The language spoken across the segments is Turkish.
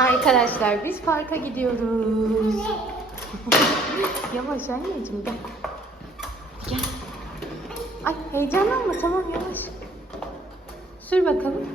Arkadaşlar biz parka gidiyoruz. yavaş anneciğim gel. Gel. Ay heyecanlanma tamam yavaş. Sür bakalım.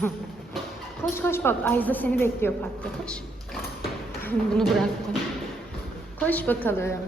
koş koş bak Ayza seni bekliyor parkta koş. Bunu bıraktım. Koş bakalım.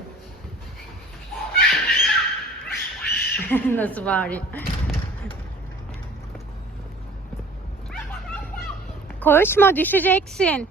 Nasıl bağırıyor? Koşma düşeceksin.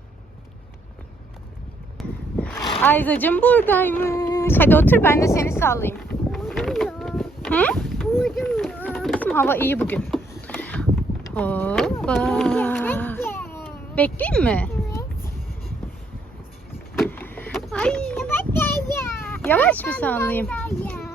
Ayzacığım buradaymış. Hadi otur ben de seni sallayayım. Hı? Kızım hava iyi bugün. Hoppa. Bekleyeyim mi? Ay. Yavaş mı sallayayım?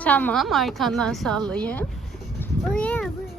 Tamam arkandan sallayayım. Buraya buraya.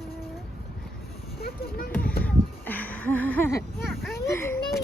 Ya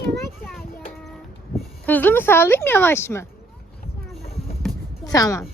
yavaş ya. Hızlı mı sallayayım yavaş mı? Tamam.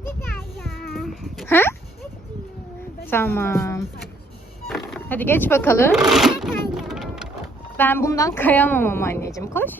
Bir daha ya. Ha? Tamam. Hadi geç bakalım. Ben bundan kayamam ama anneciğim koş.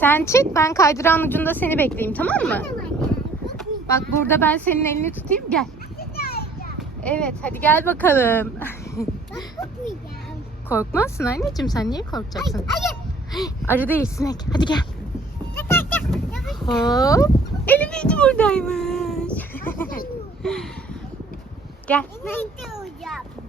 Sen çık ben kaydıran ucunda seni bekleyeyim tamam mı? Tamam. Bak burada ben senin elini tutayım gel. Evet hadi gel bakalım. Korkmazsın anneciğim sen niye korkacaksın? Hayır. Arı değil sinek. Hadi gel. Hop. Elif buradaymış. gel.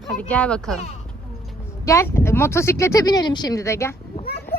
Hadi gel bakalım. Gel motosiklete binelim şimdi de gel.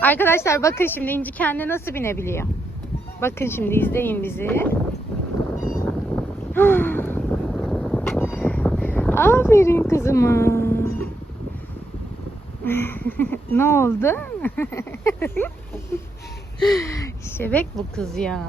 Arkadaşlar bakın şimdi İnci kendi nasıl binebiliyor. Bakın şimdi izleyin bizi. Aferin kızıma. ne oldu? Şebek bu kız ya.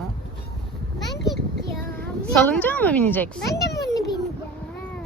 Ben de gidiyorum. Salıncağa mı bineceksin? Ben de bunu bineceğim.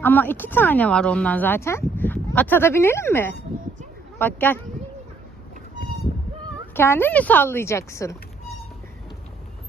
Ama iki tane var ondan zaten. Ata da binelim mi? Bak gel. Kendin mi sallayacaksın?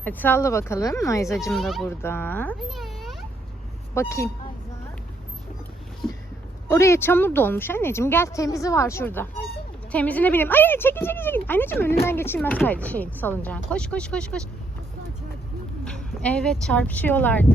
Hadi salla bakalım. Nayzacığım da burada. Bakayım. Oraya çamur dolmuş anneciğim. Gel temizi var şurada. Temizine binelim. Ay ay çekil çekil çekil. Anneciğim önünden geçilmez kaydı şeyin salıncağın. Koş koş koş koş. Evet çarpışıyorlardı.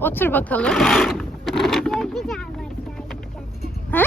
Otur bakalım. Ha?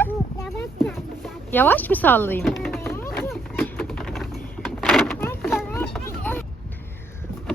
Yavaş mı sallayayım?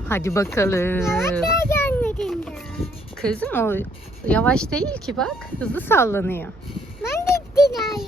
Hadi bakalım. Kızım o yavaş değil ki bak. Hızlı sallanıyor. Ben de yani.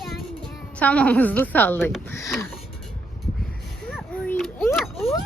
Tamam hızlı sallayayım. Ne olmuyor?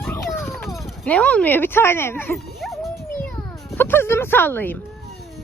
Ne olmuyor bir tanem? Ne olmuyor? Hıp hızlı mı sallayayım?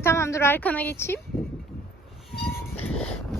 Tamam dur arkana geçeyim.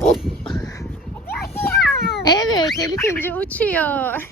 Hop. Evet Elif İnci uçuyor.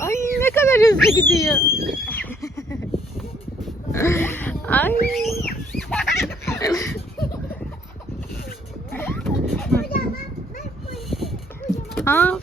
Ay ne kadar hızlı gidiyor.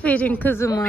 Aferin kızıma.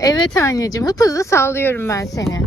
Evet anneciğim hıp hızlı sallıyorum ben seni.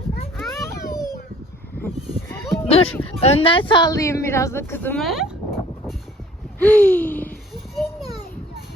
Dur önden sallayayım biraz da kızımı.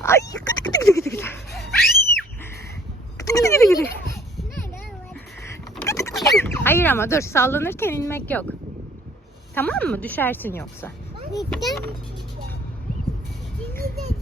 Ay gıdı gıdı gıdı gıdı gıdı. Gıdı gıdı gıdı gıdı. Hayır ama dur sallanırken inmek yok. Tamam mı? Düşersin yoksa.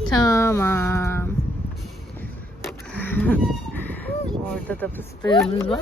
Tamam. Orada da fıstığımız var.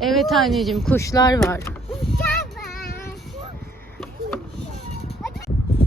Evet anneciğim kuşlar var.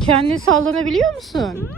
Kendini sallanabiliyor musun?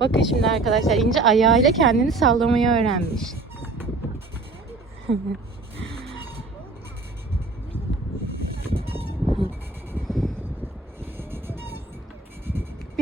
Bakın şimdi arkadaşlar İnce ayağıyla kendini sallamayı öğrenmiş.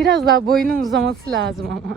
Biraz daha boyunun uzaması lazım ama.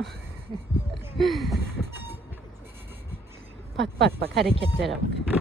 bak bak bak hareketlere bak.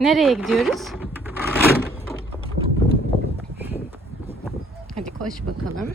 Nereye gidiyoruz? Hadi koş bakalım.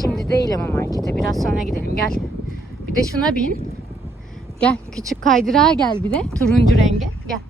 Şimdi değil ama markete. Biraz sonra gidelim. Gel. Bir de şuna bin. Gel. Küçük kaydırağa gel bir de. Turuncu renge. Gel.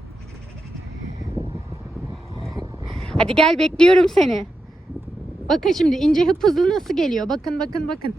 Hadi gel bekliyorum seni. Bakın şimdi ince hıp hızlı nasıl geliyor. Bakın bakın bakın.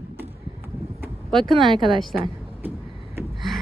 Bakın arkadaşlar.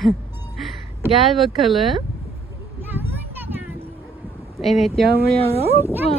gel bakalım. Evet yağmur yağmur. Hoppa.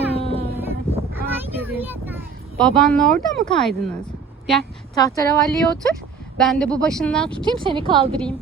Babanla orada mı kaydınız? Gel tahterevalliye otur. Ben de bu başından tutayım seni kaldırayım.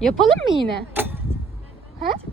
Yapalım mı yine? He?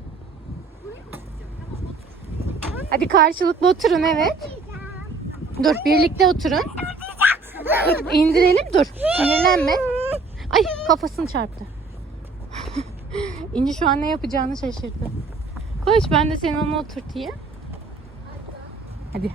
Hadi karşılıklı oturun evet. Dur birlikte oturun. Dur, indirelim dur. Sinirlenme. Ay kafasını çarptı. İnci şu an ne yapacağını şaşırdı. Koş ben de seni ona oturtayım. Hadi.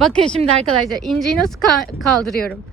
Bakın şimdi arkadaşlar inciyi nasıl ka- kaldırıyorum.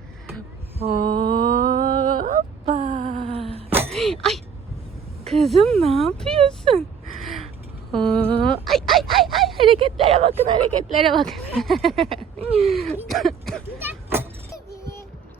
Hoppa. Ay. Kızım ne yapıyorsun? Ay ay ay ay hareketlere bakın hareketlere bakın.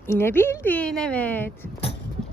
İnebildin evet.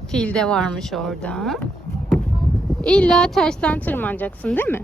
Fil de varmış orada. İlla tersten tırmanacaksın değil mi?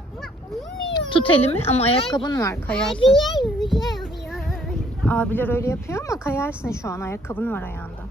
Tut elimi ama ayakkabın var kayarsın. Abiler öyle yapıyor ama kayarsın şu an ayakkabın var ayağında.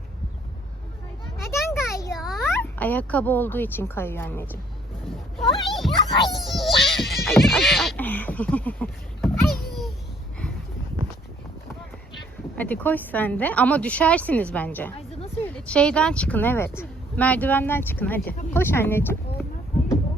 Neden kayıyor? Ayakkabı olduğu için kayıyor anneciğim. Ay. ay. Hadi koş sen de ama düşersiniz bence. Şeyden çıkın evet. Merdivenden çıkın hadi. Koş anneciğim.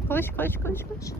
Koş koş koş koş.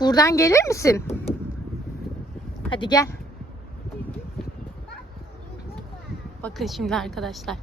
Buradan gelir misin? Hadi gel. Bakın şimdi arkadaşlar.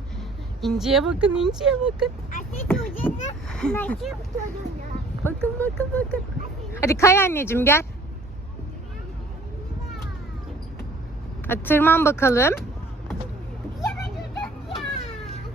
İnciye bakın, inciye bakın. Bakın bakın bakın. Hadi kay anneciğim gel. Hadi tırman bakalım.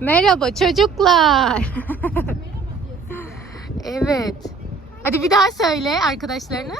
Merhaba çocuklar. evet. Hadi bir daha söyle arkadaşlarına.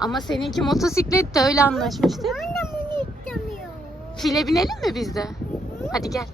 Ama seninki motosiklet de öyle anlaşmıştık. İstemiyorum. File binelim mi biz de? Hadi gel.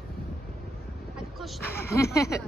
Hadi koş.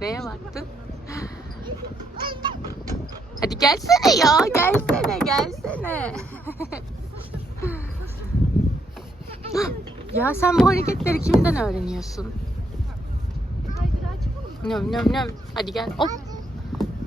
Neye baktın? Hadi gelsene ya, gelsene, gelsene. ya sen bu hareketleri kimden öğreniyorsun? Nöm nöm nöm. Hadi gel. Hop.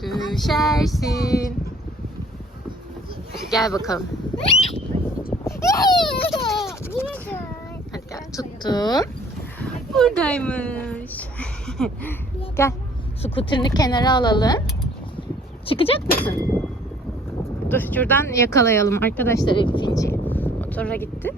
Düşersin. Hadi gel bakalım. Hadi gel. Tuttum. Buradaymış. gel. Skuterini kenara alalım. Çıkacak mısın? Dur şuradan yakalayalım arkadaşlar Elif İnci'yi. Motora gitti.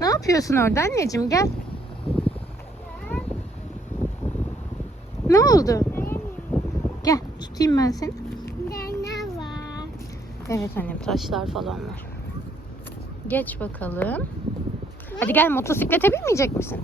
Ne yapıyorsun orada anneciğim gel. Ne oldu? Gel tutayım ben seni. Ne var? Evet annem taşlar falan var. Geç bakalım. Hadi gel motosiklete binmeyecek misin?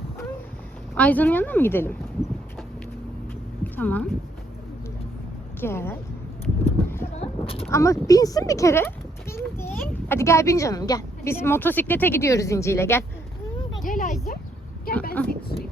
Ayza'nın yanına mı gidelim? Tamam. Gel. Ama binsin bir kere. Bindin. Hadi gel bin canım gel. Biz motosiklete gidiyoruz İnci ile gel. Gel Ayza. Gel ben seni süreyim.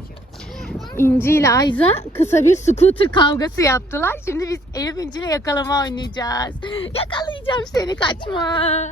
İnci ile Ayza kısa bir scooter kavgası yaptılar. Şimdi biz Elif İnci ile yakalama oynayacağız. Yakalayacağım seni kaçma.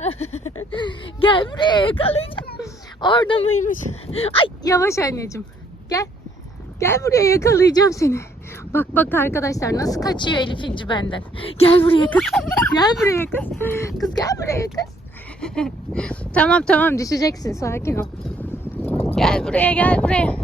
Gel buraya yakalayacağım. Orada mıymış? Ay yavaş anneciğim. Gel. Gel buraya yakalayacağım seni. Bak bak arkadaşlar nasıl kaçıyor Elif İnci benden. Gel buraya kız. Gel buraya kız. Kız gel buraya kız. tamam tamam düşeceksin sakin ol. Gel buraya gel buraya.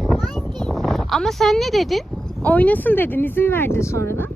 Ama sen ne dedin? Oynasın dedin, izin verdin sonradan.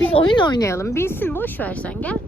Biz oyun oynayalım. Binsin, boş ver sen gel.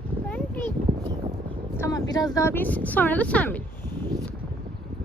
Tamam biraz daha binsin, sonra da sen bin.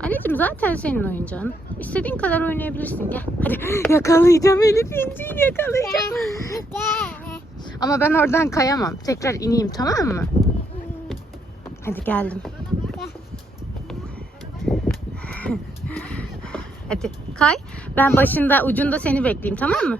Anneciğim zaten senin oyuncağın. İstediğin kadar oynayabilirsin. Gel. Hadi yakalayacağım Elif İnci'yi yakalayacağım. Ama ben oradan kayamam. Tekrar ineyim tamam mı? Hadi geldim. Hadi kay. Ben başında ucunda seni bekleyeyim tamam mı?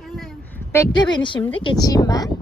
Bekle beni şimdi. Geçeyim ben.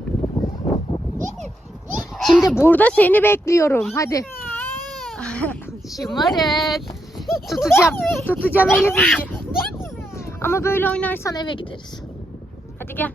Şimdi burada seni bekliyorum. Hadi. Şımarık. Tutacağım. Tutacağım Elif İnci. Ama böyle oynarsan eve gideriz. Hadi gel.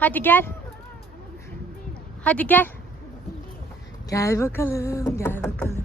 Hadi gel. Hadi gel. Gel bakalım, gel bakalım.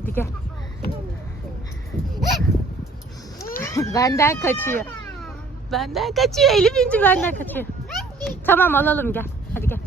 Hadi gel. benden kaçıyor. Benden kaçıyor. Elif İnci benden kaçıyor. Tamam alalım gel. Hadi gel.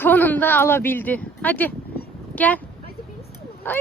Sonunda alabildi. Hadi gel. Ay.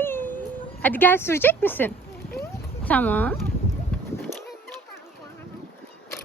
Hadi gel sürecek misin? Tamam.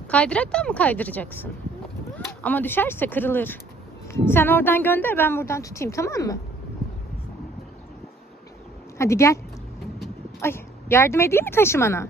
Kaydıraktan mı kaydıracaksın? Ama düşerse kırılır. Sen oradan gönder ben buradan tutayım tamam mı? Hadi gel. Ay yardım edeyim mi taşımana?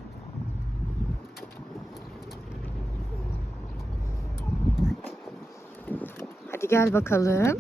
Hadi gel bakalım.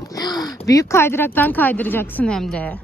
Büyük kaydıraktan kaydıracaksın hem de.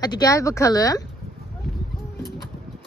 Hadi gel bakalım.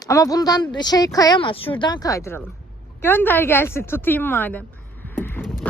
Ama bundan şey kayamaz. Şuradan kaydıralım. Gönder gelsin. Tutayım madem.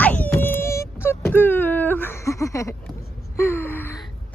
Ay tuttum.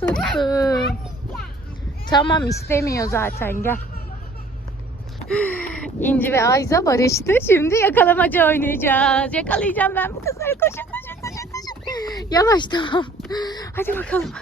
tuttum. Tamam istemiyor zaten gel. İnci ve Ayza barıştı. Şimdi yakalamaca oynayacağız. Yakalayacağım ben bu kızları. Koşun koşun koşun koşun. Yavaş tamam. Hadi bakalım.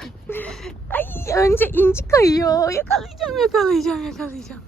Ay önce İnci kayıyor. Yakalayacağım yakalayacağım yakalayacağım.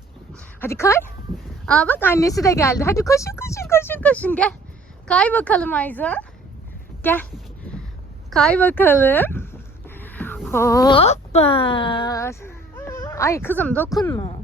Hadi kay. Aa bak annesi de geldi. Hadi koşun koşun koşun koşun gel. Kay bakalım Ayza. Gel. Kay bakalım. Hoppa. Ay kızım dokunma.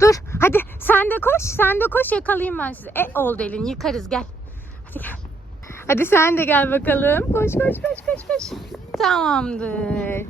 Dur hadi sen de koş sen de koş yakalayayım ben sizi. E oldu elin yıkarız gel. Hadi gel. Hadi sen de gel bakalım. Koş koş koş koş koş. Tamamdır.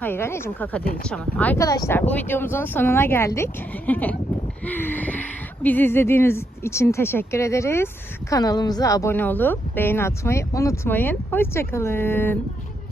Hayır anneciğim kaka değil çamur. Arkadaşlar bu videomuzun sonuna geldik. Bizi izlediğiniz için teşekkür ederiz. Kanalımıza abone olup beğeni atmayı unutmayın. Hoşçakalın.